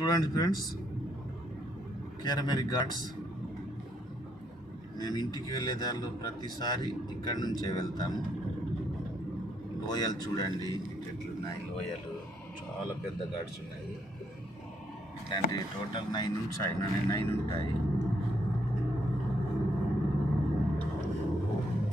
చూడండి ఫ్రెండ్స్. కేరమేరి ఘాట్స్. మేము ఇంటికి వెళ్ళే దారిలో ప్రతిసారి ఇక్కడి నుంచే వెళ్తాము. లోయలు చూడండి. ఎట్లున్నాయి లోయలు. చాలా పెద్ద ఘాట్స్ ఉన్నాయి. ఇట్లాంటి టోటల్ నైన్ ఉంటాయి నైన్ ఉంటాయి.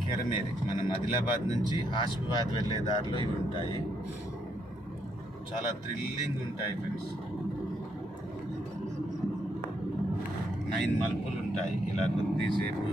కెరమేరి మనం ఆదిలాబాద్ నుంచి ఆసిఫాబాద్ వెళ్ళే దారిలో ఇవి ఉంటాయి. చాలా థ్రిల్లింగ్ ఉంటాయి ఫ్రెండ్స్. నైన్ మలుపులు ఉంటాయి. ఇలా కొద్దిసేపు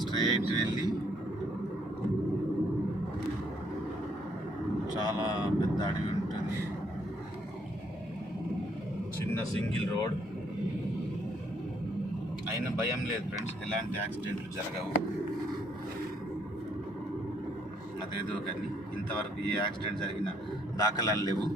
స్ట్రైట్ వెళ్ళి చాలా పెద్ద అడవి ఉంటుంది. చిన్న సింగిల్ రోడ్. అయినా భయం లేదు ఫ్రెండ్స్ ఎలాంటి యాక్సిడెంట్లు జరగవు. అదేదో కానీ ఇంతవరకు ఏ యాక్సిడెంట్ జరిగిన దాఖలాలు లేవు.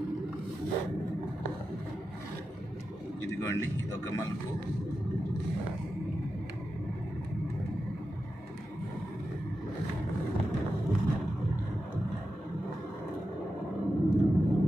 ఇదిగోండి ఇదొక మలుపు.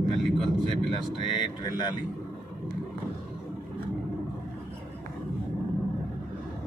మళ్ళీ కొంతసేపు ఇలా స్ట్రైట్ వెళ్ళాలి.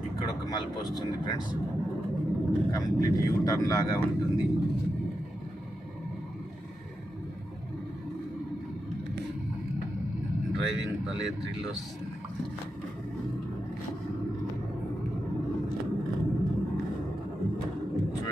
ఇక్కడ ఒక మలుపు వస్తుంది ఫ్రెండ్స్. కంప్లీట్ యూ టర్న్ లాగా ఉంటుంది. డ్రైవింగ్ భలే థ్రిల్ వస్తుంది.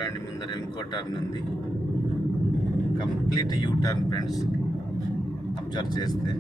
చూడండి ముందర ఇంకో టర్న్ ఉంది complete U turn friends observe చేస్తే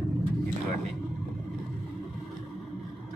ఇదిగోండి.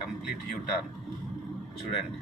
కంప్లీట్ యూ టర్న్ చూడండి.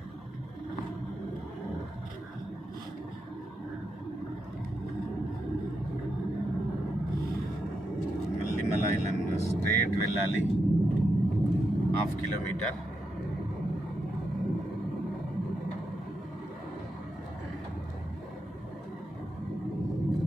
మళ్ళీ మళ్ళీ స్ట్రేట్ వెళ్ళాలి. హాఫ్ కిలోమీటర్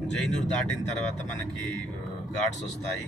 జైనూర్ దాటిన తర్వాత మనకి ఘాట్స్ వస్తాయి.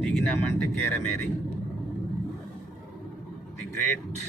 దిగినామంటే Kerameri. The great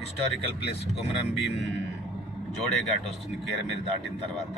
historical place Komaram Bheem Jode Ghat వస్తుంది కేరమేరి దాటిన తర్వాత.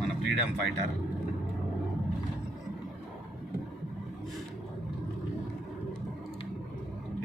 మన ఫ్రీడమ్ ఫైటర్.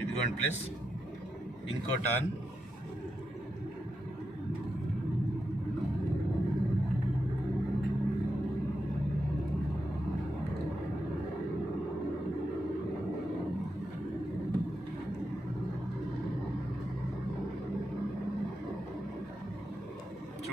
ఇదిగోండి ప్లస్. ఇంకో టర్న్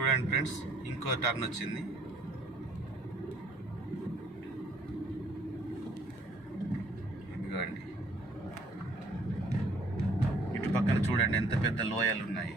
చూడండి ఫ్రెండ్స్ ఇంకో టర్న్ వచ్చింది. ఇదిగోండి. ఇటు పక్కన చూడండి ఎంత పెద్ద లోయలు ఉన్నాయి.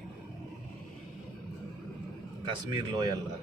కశ్మీర్ లోయల్లా.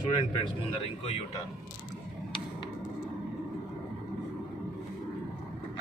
చూడండి ఫ్రెండ్స్ ముందర ఇంకో యూటర్న్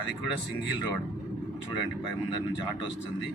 అది కూడా సింగిల్ రోడ్. చూడండి పై ముందర నుంచి ఆటో వస్తుంది.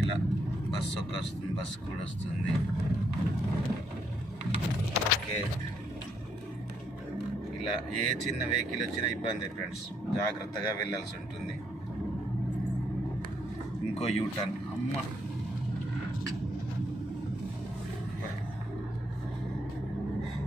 ఇలా బస్సు ఒక వస్తుంది బస్సు కూడా వస్తుంది. ఓకే. ఇలా ఏ చిన్న వెహికల్ వచ్చినా ఇబ్బంది ఫ్రెండ్స్. జాగ్రత్తగా వెళ్ళాల్సి ఉంటుంది. ఇంకో యూటర్న్. అమ్మ.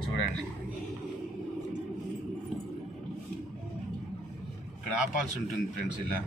చూడండి. ఇక్కడ ఆపాల్సి ఉంటుంది ఫ్రెండ్స్ ఇలా.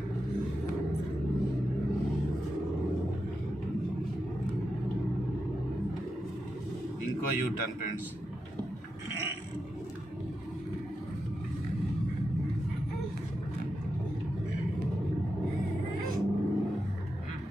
ఇంకో యూ టర్న్ ఫ్రెండ్స్.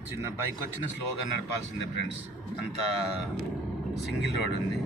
చిన్న బైక్ వచ్చిన స్లోగా నడపాల్సిందే ఫ్రెండ్స్. అంత సింగిల్ రోడ్ ఉంది.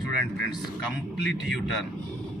చూడండి ఫ్రెండ్స్ కంప్లీట్ యూ టర్న్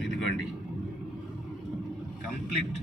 ఇదిగోండి. కంప్లీట్.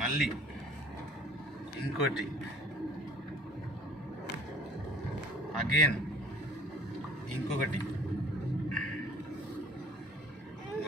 మళ్ళీ ఇంకోటి. అగైన్ ఇంకొకటి.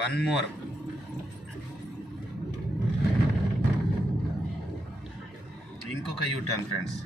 వన్ మోర్ ఇంకొక యూ టర్న్ ఫ్రెండ్స్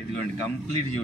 ఇదిగోండి complete U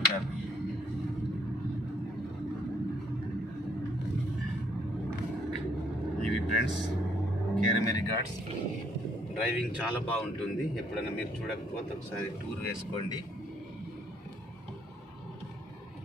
friends Kerameri ghats. Driving చాలా బాగుంటుంది. ఎప్పుడైనా మీరు చూడకపోతే ఒకసారి టూర్ వేసుకోండి.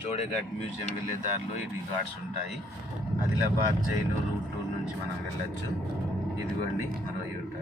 జోడేఘాట్ మ్యూజియం వెళ్ళే దారిలో ఇది ఘాట్స్ ఉంటాయి. ఆదిలాబాద్ జైలు రూట్ టూర్ నుంచి మనం వెళ్ళొచ్చు. ఇదిగోండి మరో యూట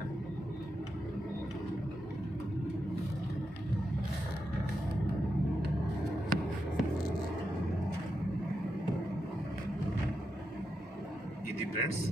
ఇది ఫ్రెండ్స్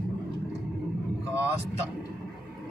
కాస్త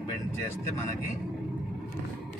బెండ్ చేస్తే మనకి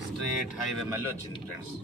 స్ట్రేట్ హైవే మళ్ళీ వచ్చింది ఫ్రెండ్స్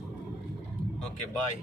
ఓకే బాయ్